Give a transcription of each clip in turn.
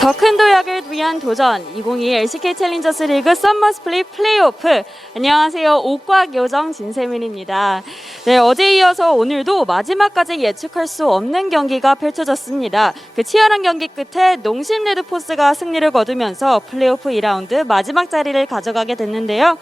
더 큰 도약을 위한 도전. 2022 LCK 챌린저스 리그 썸머 스플릿 플레이오프. 안녕하세요. 옥곽 요정 진세민입니다. 네 어제 이어서 오늘도 마지막까지 예측할 수 없는 경기가 펼쳐졌습니다. 그 치열한 경기 끝에 농심 레드포스가 승리를 거두면서 플레이오프 2라운드 마지막 자리를 가져가게 됐는데요.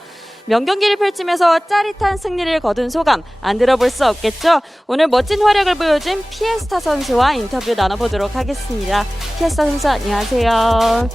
명경기를 펼치면서 짜릿한 승리를 거둔 소감 안 들어볼 수 없겠죠? 오늘 멋진 활약을 보여준 피에스타 선수와 인터뷰 나눠보도록 하겠습니다. 피에스타 선수 안녕하세요.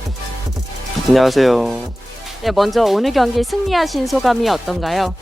안녕하세요. 네, 먼저 오늘 경기 승리하신 소감이 어떤가요?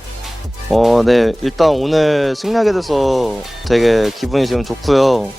어, 네. 일단 오늘 승리하게 돼서 되게 기분이 지금 좋고요.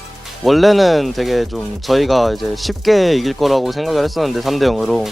원래는 되게 좀 저희가 이제 쉽게 이길 거라고 생각을 했었는데 3대 0으로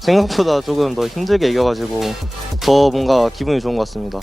생각보다 조금 더 힘들게 이겨가지고 더 뭔가 기분이 좋은 것 같습니다.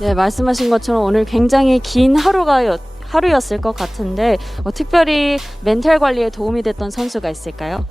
네, 말씀하신 것처럼 오늘 굉장히 긴 하루가 였, 하루였을 것 같은데 어, 특별히 멘탈 관리에 도움이 됐던 선수가 있을까요?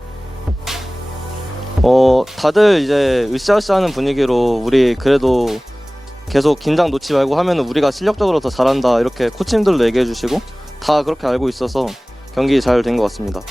어, 다들 이제 으쌰으쌰하는 분위기로 우리 그래도 계속 긴장 놓지 말고 하면은 우리가 실력적으로 더 잘한다 이렇게 코치님들도 얘기해 주시고 다 그렇게 알고 있어서 경기 잘 된 것 같습니다.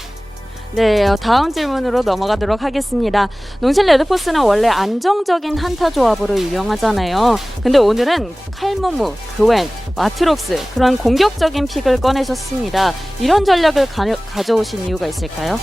네, 어, 다음 질문으로 넘어가도록 하겠습니다. 농심 레드포스는 원래 안정적인 한타 조합으로 유명하잖아요. 근데 오늘은 칼무무, 그웬, 마트록스 그런 공격적인 픽을 꺼내셨습니다. 이런 전략을 가, 가져오신 이유가 있을까요?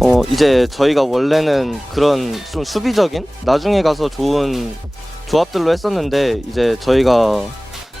어 이제 저희가 원래는 그런 좀 수비적인 나중에 가서 좋은 조합들로 했었는데 이제 저희가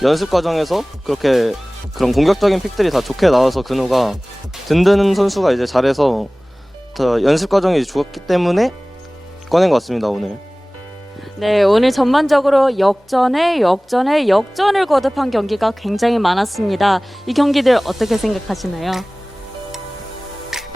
연습 과정에서 그렇게 그런 공격적인 픽들이 다 좋게 나와서 근우가 든든 선수가 이제 잘해서 더 연습 과정이 좋았기 때문에 꺼낸 것 같습니다 오늘. 네, 오늘 전반적으로 역전에 역전에 역전을 거듭한 경기가 굉장히 많았습니다. 이 경기들 어떻게 생각하시나요?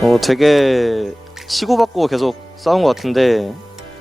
어 되게 치고받고 계속 싸운 것 같은데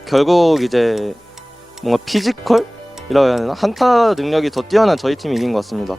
결국 이제 뭔가 피지컬이라고 해야 되나 한타 능력이 더 뛰어난 저희 팀이 이긴 것 같습니다.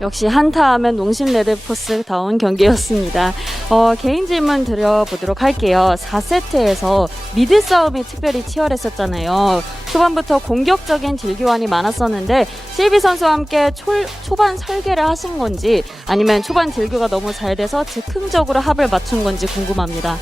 역시 한타하면 농심 레드포스 다운 경기였습니다. 어, 개인 질문 드려보도록 할게요. 4세트에서 미드 싸움이 특별히 치열했었잖아요. 초반부터 공격적인 딜교환이 많았었는데 실비 선수와 함께 초, 초반 설계를 하신 건지 아니면 초반 딜교가 너무 잘 돼서 즉흥적으로 합을 맞춘 건지 궁금합니다.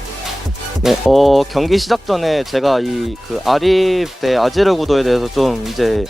네, 어 경기 시작 전에 제가 이 그 아립 대 아지르 구도에 대해서 좀 이제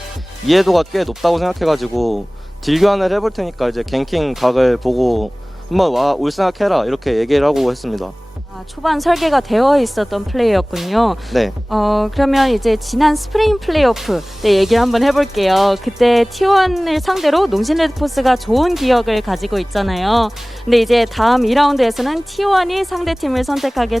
이해도가 꽤 높다고 생각해가지고 딜 교환을 해볼 테니까 이제 갱킹 각을 보고 한번 와 올 생각해라 이렇게 얘기를 하고 했습니다. 아, 초반 설계가 되어 있었던 플레이였군요. 네, 어 그러면 이제 지난 스프링 플레이오프 때 얘기를 한번 해볼게요. 그때 T1을 상대로 농심 레드포스가 좋은 기억을 가지고 있잖아요. 근데 이제 다음 2라운드에서는 T1이 상대 팀을 선택하게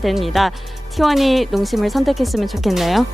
됩니다. T1이 농심을 선택했으면 좋겠나요?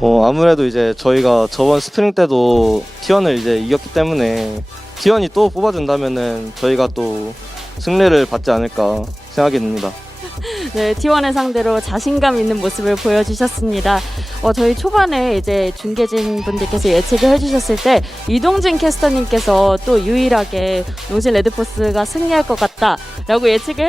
어 아무래도 이제 저희가 저번 스프링 때도 T1을 이제 이겼기 때문에 T1이 또 뽑아준다면은 저희가 또 승리를 받지 않을까 생각이 듭니다. 네, T1을 상대로 자신감 있는 모습을 보여주셨습니다. 어, 저희 초반에 이제 중계진 분들께서 예측을 해주셨을 때 이동진 캐스터님께서 또 유일하게 농심 레드포스가 승리할 것 같다라고 예측을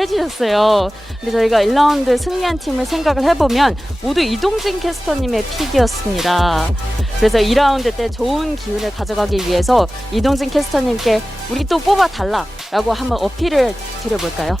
해주셨어요. 근데 저희가 1라운드 승리한 팀을 생각을 해보면 모두 이동진 캐스터님의 픽이었습니다. 그래서 2라운드 때 좋은 기운을 가져가기 위해서 이동진 캐스터님께 우리 또 뽑아달라라고 한번 어필을 드려볼까요?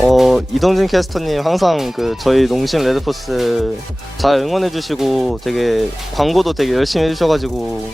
어 이동진 캐스터님 항상 그 저희 농심 레드포스 잘 응원해주시고 되게 광고도 되게 열심히 해주셔가지고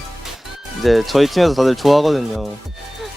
이제 저희 팀에서 다들 좋아하거든요.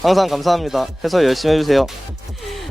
항상 감사합니다. 해설 열심히 해주세요.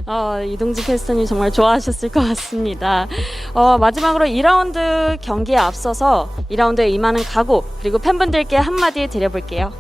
어, 이동진 캐스터님 정말 좋아하셨을 것 같습니다. 어, 마지막으로 2라운드 경기에 앞서서 2라운드에 임하는 각오 그리고 팬분들께 한마디 드려볼게요.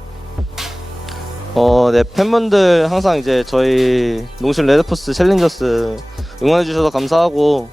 어, 네 팬분들 항상 이제 저희 농심 레드포스 챌린저스 응원해 주셔서 감사하고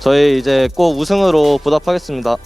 저희 이제 꼭 우승으로 보답하겠습니다.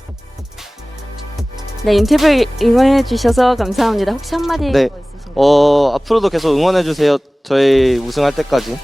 네 인터뷰 응원해 주셔서 감사합니다. 혹시 한마디 네. 더 있으신가요? 어 앞으로도 계속 응원해 주세요. 저희 우승할 때까지.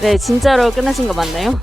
네 진짜로 끝나신 거 맞나요?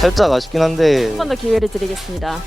살짝 아쉽긴 한데 한 번 더 기회를 드리겠습니다.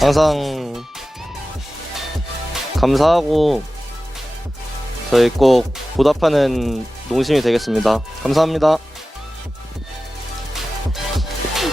항상 감사하고 저희 꼭 보답하는 농심이 되겠습니다. 감사합니다.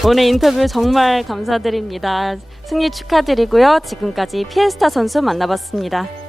오늘 인터뷰 정말 감사드립니다. 승리 축하드리고요. 지금까지 피에스타 선수 만나봤습니다.